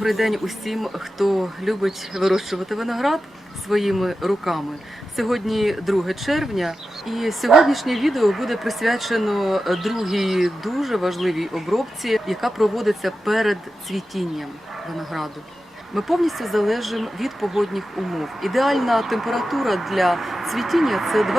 Добрий день усім, хто любить вирощувати виноград своїми руками. Сьогодні 2 червня, і сьогоднішнє відео буде присвячено другій дуже важливій обробці, яка проводиться перед цвітінням винограду. Ми повністю залежимо від погодних умов. Ідеальна температура для цвітіння це 24-27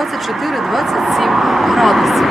градусів.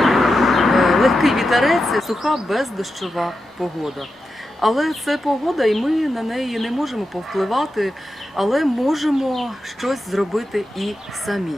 Е, Легкий вітерець, суха бездощова погода. Але це погода, і ми на неї не можемо повпливати, але можемо щось зробити і самі.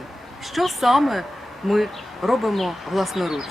Що саме ми робимо власноруч?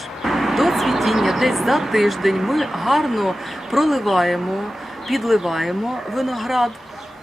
До цвітіння, десь за тиждень, ми гарно проливаємо, підливаємо виноград.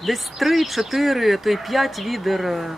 Десь 3-4, то й 5 відер е,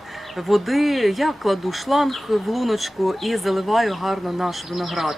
води. Я кладу шланг в луночку і заливаю гарно наш виноград.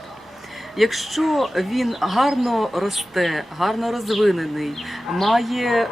Якщо він гарно росте, гарно розвинений, має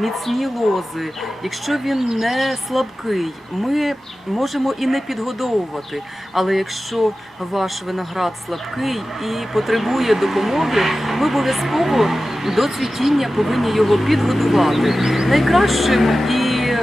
міцні лози, якщо він не слабкий, ми можемо і не підгодовувати. Але якщо ваш виноград слабкий і потребує допомоги, ми обов'язково до цвітіння повинні його підгодувати. Найкращим і е,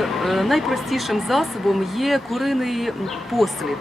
найпростішим засобом є куриний послід.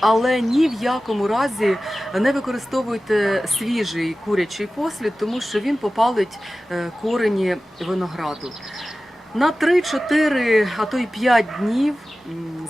Але ні в якому разі не використовуйте свіжий курячий послід, тому що він попалить е, корені винограду. На 3-4, а то й 5 днів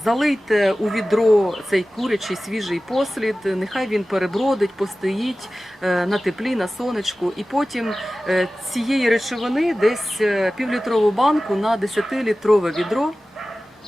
залийте у відро цей курячий свіжий послід, нехай він перебродить, постоїть е, на теплі, на сонечку, і потім е, цієї речовини десь півлітрову банку на 10-літрове відро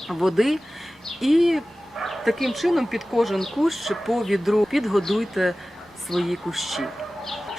води і Таким чином під кожен кущ по відру підгодуйте свої кущі.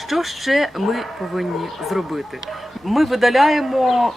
Що ще ми повинні зробити? Ми видаляємо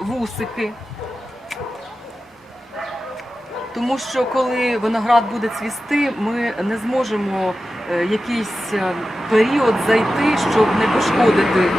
вусики, тому що коли виноград буде цвісти, ми не зможемо е, якийсь е, період зайти, щоб не пошкодити е,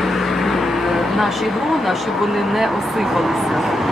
наші грона, щоб вони не осипалися.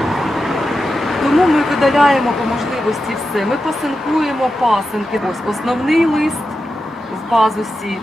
Тому ми видаляємо по можливості все. Ми пасинкуємо пасинки. Ось основний лист в пазусі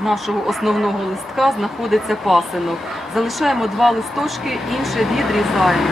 нашого основного листка знаходиться пасинок. Залишаємо два листочки, інше відрізаємо.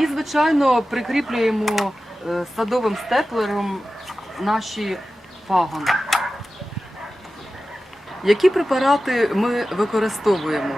І, звичайно, прикріплюємо е, садовим степлером наші пагони. Які препарати ми використовуємо?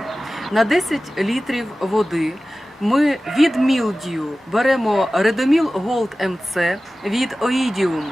На 10 літрів води. Ми від мілдію беремо Редоміл Gold МЦ від Оїдіум.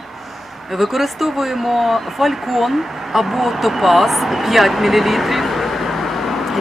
Використовуємо фалькон або топаз 5 мл,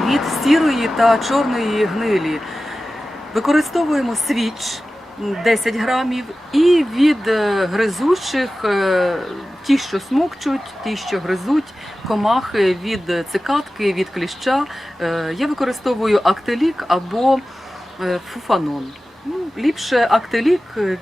від сірої та чорної гнилі. Використовуємо свіч 10 грамів і від е, гризучих, е, ті, що смокчуть, ті, що гризуть, комахи від цикатки, від кліща. е, Я використовую актелік або фуфанон. Ну, ліпше актелік,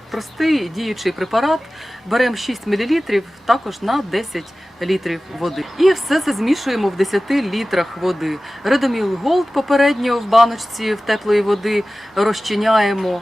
простий діючий препарат. Беремо 6 мл, також на 10 літрів води. І все це змішуємо в 10 літрах води. Редоміл Голд попередньо в баночці в теплої води розчиняємо,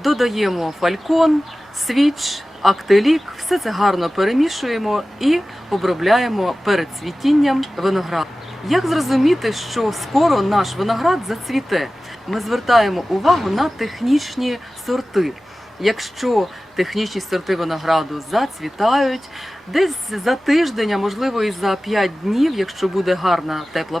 додаємо фалькон, свіч, актелік. Все це гарно перемішуємо і обробляємо перед цвітінням виноград. Як зрозуміти, що скоро наш виноград зацвіте? Ми звертаємо увагу на технічні сорти. Якщо технічні сорти винограду зацвітають, десь за тиждень, а можливо і за 5 днів, якщо буде гарна тепла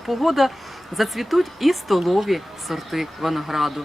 погода, зацвітуть і столові сорти винограду.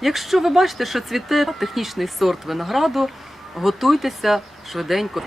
Якщо ви бачите, що цвіте технічний сорт винограду, готуйтеся швиденько.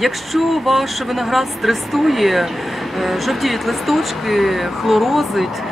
Якщо ваш виноград стресує, е, жовтіють листочки, хлорозить,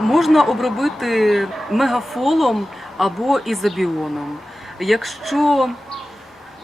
можна обробити мегафолом або ізобіоном. Якщо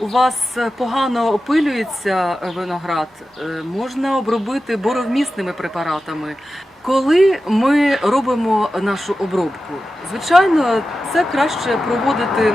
у вас погано опилюється виноград, е, можна обробити боровмісними препаратами. Коли ми робимо нашу обробку, звичайно, це краще проводити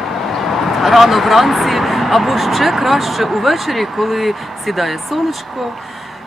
рано вранці або ще краще увечері, коли сідає сонечко,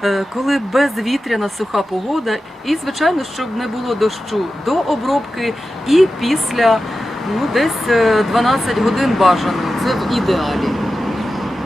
е, коли безвітряна суха погода, і звичайно, щоб не було дощу до обробки і після ну десь е, 12 годин бажано. Це в ідеалі.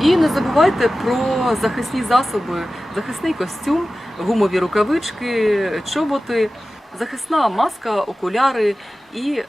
І не забувайте про захисні засоби, захисний костюм, гумові рукавички, чоботи. захисна маска, окуляри і е,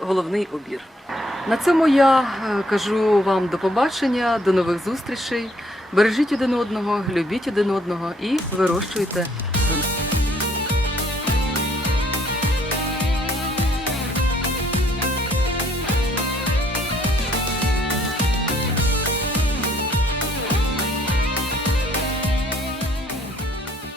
головний обір. На цьому я е, кажу вам до побачення, до нових зустрічей. Бережіть один одного, любіть один одного і вирощуйте